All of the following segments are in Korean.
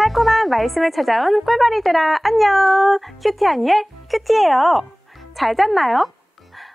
달콤한 말씀을 찾아온 꿀벌이들아 안녕 큐티 아니의 큐티예요 잘 잤나요?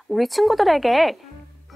우리 친구들에게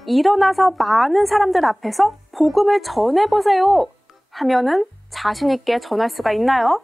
일어나서 많은 사람들 앞에서 복음을 전해보세요 하면은 자신있게 전할 수가 있나요?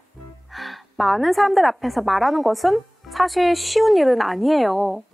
많은 사람들 앞에서 말하는 것은 사실 쉬운 일은 아니에요.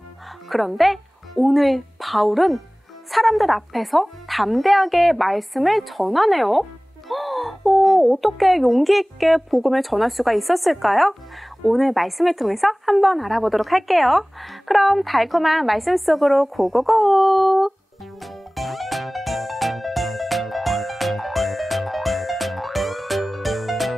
그런데 오늘 바울은 사람들 앞에서 담대하게 말씀을 전하네요. 어, 어떻게 용기 있게 복음을 전할 수가 있었을까요? 오늘 말씀을 통해서 한번 알아보도록 할게요. 그럼 달콤한 말씀 속으로 고고고!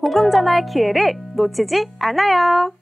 복음 전할 기회를 놓치지 않아요.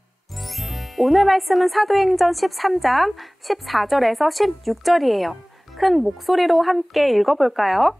오늘 말씀은 사도행전 13장 14절에서 16절이에요. 큰 목소리로 함께 읽어볼까요?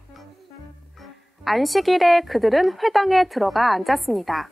안식일에 그들은 회당에 들어가 앉았습니다.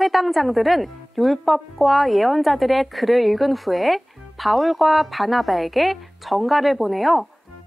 회당장들은 율법과 예언자들의 글을 읽은 후에 바울과 바나바에게 정가를 보내어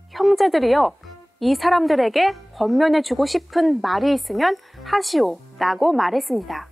형제들이여 이 사람들에게 권면해 주고 싶은 말이 있으면 하시오 라고 말했습니다.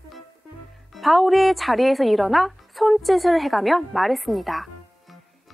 바울이 자리에서 일어나 손짓을 해가며 말했습니다.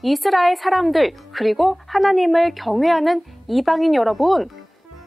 이스라엘 사람들 그리고 하나님을 경외하는 이방인 여러분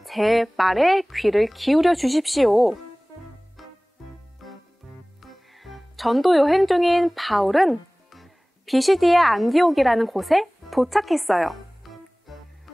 제 말에 귀를 기울여 주십시오. 전도 여행 중인 바울은 비시디아 안디옥이라는 곳에 도착했어요.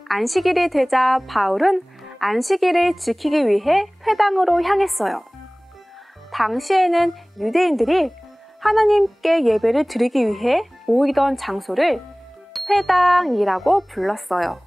안식일이 되자 바울은 안식일을 지키기 위해 회당으로 향했어요. 당시에는 유대인들이 하나님께 예배를 드리기 위해 모이던 장소를 회당이라고 불렀어요.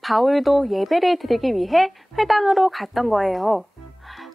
바울도 예배를 드리기 위해 회당으로 갔던 거예요.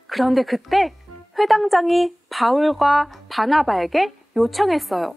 그런데 그때 회당장이 바울과 바나바에게 요청했어요.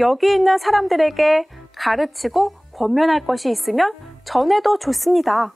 여기 있는 사람들에게 가르치고 권면할 것이 있으면 전해도 좋습니다.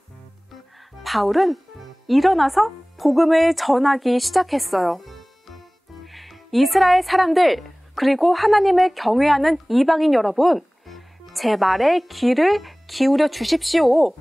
바울은 일어나서 복음을 전하기 시작했어요. 이스라엘 사람들, 그리고 하나님을 경외하는 이방인 여러분, 제 말에 귀를 기울여 주십시오.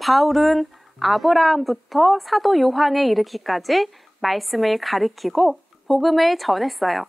바울은 아브라함부터 사도 요한에 이르기까지 말씀을 가리키고 복음을 전했어요.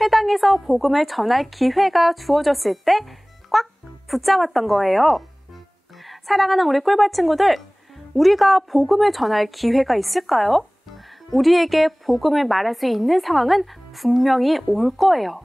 회당에서 복음을 전할 기회가 주어졌을 때 꽉 붙잡았던 거예요. 사랑하는 우리 꿀벌 친구들, 우리가 복음을 전할 기회가 있을까요? 우리에게 복음을 말할 수 있는 상황은 분명히 올 거예요.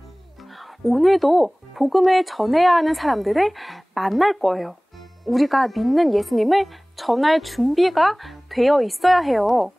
오늘도 복음을 전해야 하는 사람들을 만날 거예요. 우리가 믿는 예수님을 전할 준비가 되어 있어야 해요.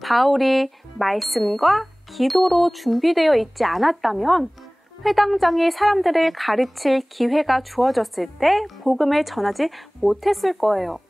바울이 말씀과 기도로 준비되어 있지 않았다면 회당장이 사람들을 가르칠 기회가 주어졌을 때 복음을 전하지 못했을 거예요.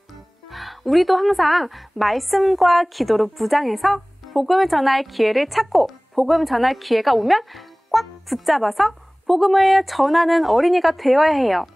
우리도 항상 말씀과 기도로 무장해서 복음을 전할 기회를 찾고 복음 전할 기회가 오면 꽉 붙잡아서 복음을 전하는 어린이가 되어야 해요.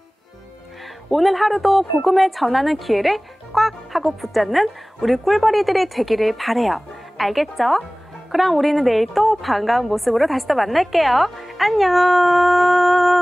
오늘 하루도 복음을 전하는 기회를 꽉 하고 붙잡는 우리 꿀벌이들이 되기를 바래요. 알겠죠? 그럼 우리는 내일 또 반가운 모습으로 다시 또 만날게요. 안녕!